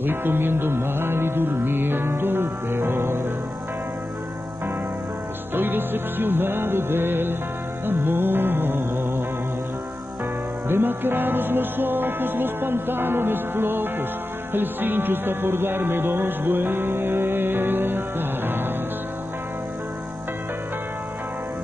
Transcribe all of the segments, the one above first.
Estoy comiendo mal y durmiendo peor. Estoy decepcionado del amor. Demacrados los ojos, los pantalones flojos, el cincho está por darme dos vueltas.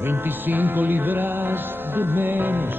25 libras de menos,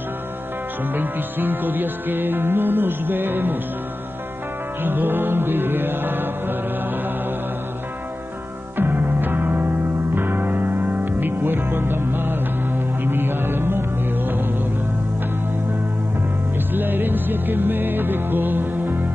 son 25 días que no nos vemos. ¿A dónde iré? Mi cuerpo anda mal y mi alma peor. Es la herencia que me dejó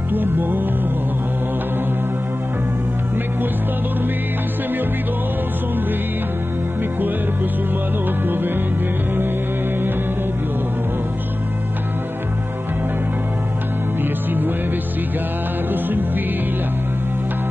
tu amor. Me cuesta dormir, se me olvidó sonreír. Mi cuerpo es humano, proveer cigarros en fila,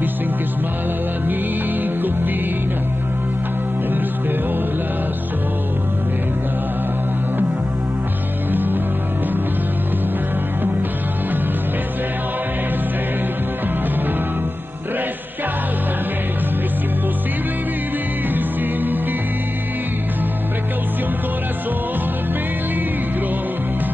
dicen que es mala la nicotina,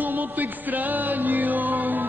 Cómo te extraño,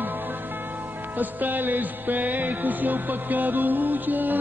hasta el espejo se ha opacado ya.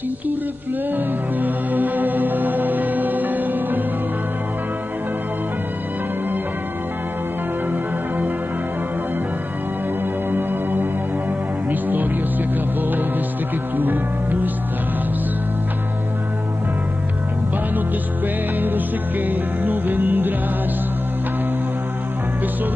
Sin tu reflejo.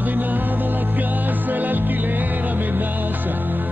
Desordenada la casa, el alquiler amenaza.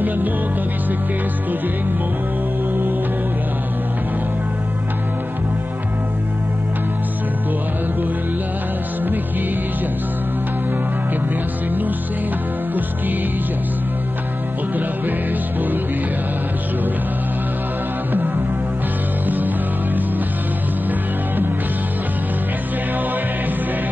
Una nota dice que estoy en mora.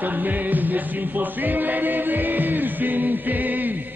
Es imposible vivir sin ti.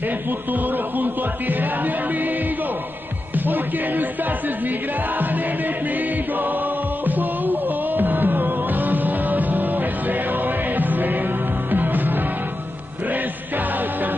El futuro junto a ti era mi amigo, hoy que no estás es mi gran enemigo. Oh, oh, oh.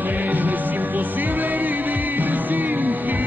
Es imposible vivir sin ti.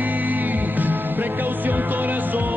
Precaución, corazón,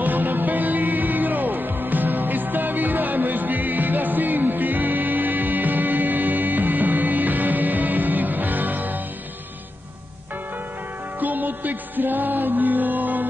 te extraño,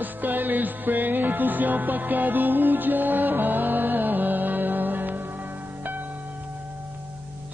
hasta el espejo se ha opacado ya.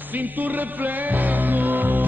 Sin tu reflejo.